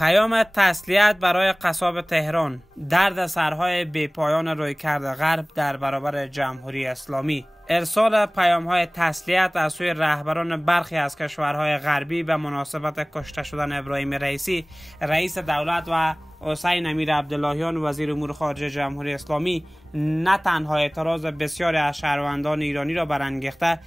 پیام تسلیت برای قصاب تهران. درد سرهای بیپایان رویکرد غرب در برابر جمهوری اسلامی. ارسال پیام های تسلیت از سوی رهبران برخی از کشورهای غربی به مناسبت کشته شدن ابراهیم رئیسی رئیس دولت و حسین امیر عبداللهیان وزیر امور خارجه جمهوری اسلامی نه تنها اعتراض بسیاری از شهروندان ایرانی را برانگیخته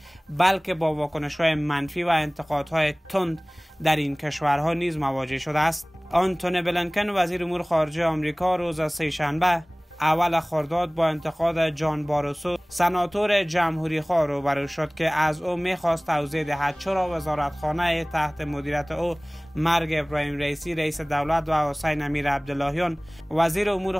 بلکه با واکنش های منفی و انتقادهای تند در این کشورها نیز مواجه شده است. آنتونی بلنکن وزیر امور خارجه آمریکا روز سهشنبه اول خرداد با انتقاد جان باروسو سناتور جمهوری خواه روبرو شد که از او می‌خواست توضیح دهد چرا وزارتخانه تحت مدیریت او مرگ ابراهیم رئیسی رئیس دولت و حسین امیر عبداللهیان وزیر امور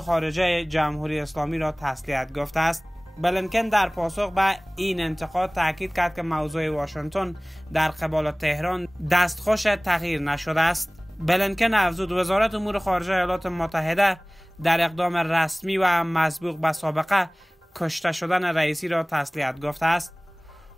خارجه جمهوری اسلامی را تسلیت گفته است. بلنکن در پاسخ به این انتقاد تاکید کرد که موضوع واشنگتن در قبال تهران دستخوش تغییر نشده است. بلنکن افزود. وزارت امور خارجه ایالات متحده در اقدام رسمی و مسبوق به سابقه کشته شدن رئیسی را تسلیت گفته است.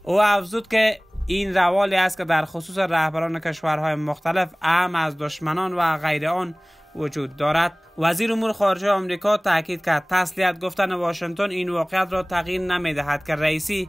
او افزود که این روالی است که در خصوص رهبران کشورهای مختلف اهم از دشمنان و غیر آن وجود دارد. وزیر امور خارجه آمریکا تاکید کرد. تسلیت گفتن واشنگتن این واقعیت را تغییر نمی‌دهد که رئیسی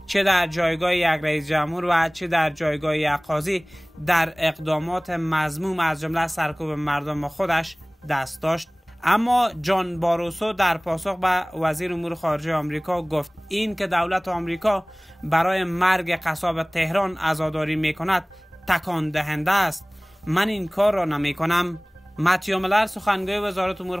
چه در جایگاه یک رئیس جمهور و چه در جایگاه یک قاضی در اقدامات مضموم از جمله سرکوب مردم خودش دست داشت. اما جان باروسو در پاسخ به وزیر امور خارجه آمریکا گفت این که دولت آمریکا برای مرگ قصاب تهران عزاداری می کند تکان دهنده است. من این کار را نمی کنم متیو ملر سخنگوی وزارت امور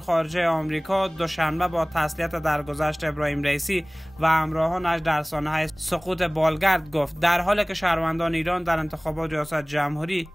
خارجه آمریکا دوشنبه با تسلیت درگذشت ابراهیم رئیسی و همراهانش در سانحه سقوط بالگرد گفت. در حالی که شهروندان ایران در انتخابات ریاست جمهوری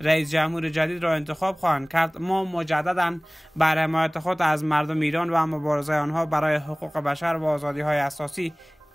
رئیس جمهور جدید را انتخاب خواهند کرد ما مجددا بر حمایت خود از مردم ایران و مبارزه آنها برای حقوق بشر و آزادی های اساسی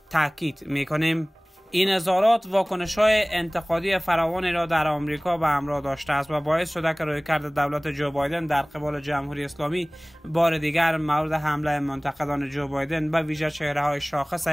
تاکید می کنیم این اظهارات واکنش های انتقادی فراوانی را در آمریکا به همراه داشته است و باعث شده که رویکرد دولت جو بایدن در قبال جمهوری اسلامی بار دیگر مورد حمله منتقدان جو بایدن به ویژه چهره های شاخص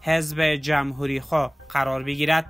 حزب جمهوری خواه قرار بگیرد.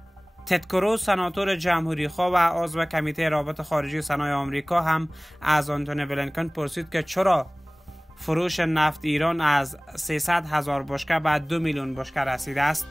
تدکرو سناتور جمهوری خواه و عضو کمیته رابط خارجی سنای آمریکا هم از آنتونی بلنکن پرسید که چرا فروش نفت ایران از 300 هزار بشکه به 2 میلیون بشکه رسیده است.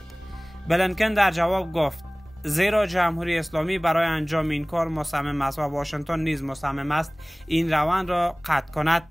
بلنکن در جواب گفت زیرا جمهوری اسلامی برای انجام این کار مصمم است و واشنگتن نیز مصمم است این روند را قطع کند.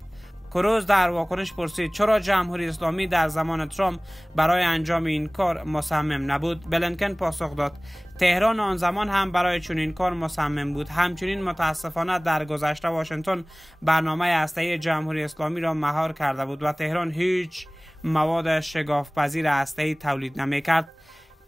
کروز در واکنش پرسید چرا جمهوری اسلامی در زمان ترامپ برای انجام این کار مصمم نبود؟ بلنکن پاسخ داد تهران آن زمان هم برای چنین کار مصمم بود. همچنین متاسفانه در گذشته واشنگتن برنامه هسته‌ای جمهوری اسلامی را مهار کرده بود و تهران هیچ مواد شگاف هسته‌ای تولید نمی‌کرد.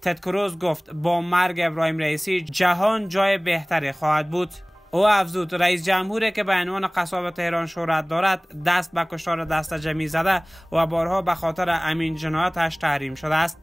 تد کروز گفت با مرگ ابراهیم رئیسی جهان جای بهتری خواهد بود. او افزود رئیس جمهوری که به عنوان قصاب تهران شهرت دارد دست به کشتار دست جمعی زده و بارها به خاطر امین جنایتش تحریم شده است.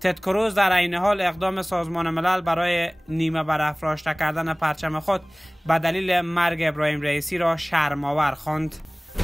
تد کروز در عین حال اقدام سازمان ملل برای نیمه برافراشته کردن پرچم خود به دلیل مرگ ابراهیم رئیسی را شرماور خواند.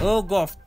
او گفت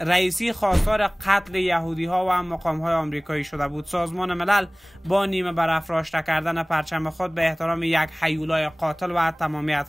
رئیسی خواستار قتل یهودی ها و مقام های آمریکایی شده بود. سازمان ملل با نیمه برافراشته کردن پرچم خود به احترام یک حیولای قاتل و تمامیت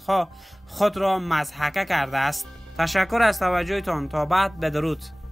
خود را مزحکه کرده است. تشکر از توجهتان. تا بعد بدرود.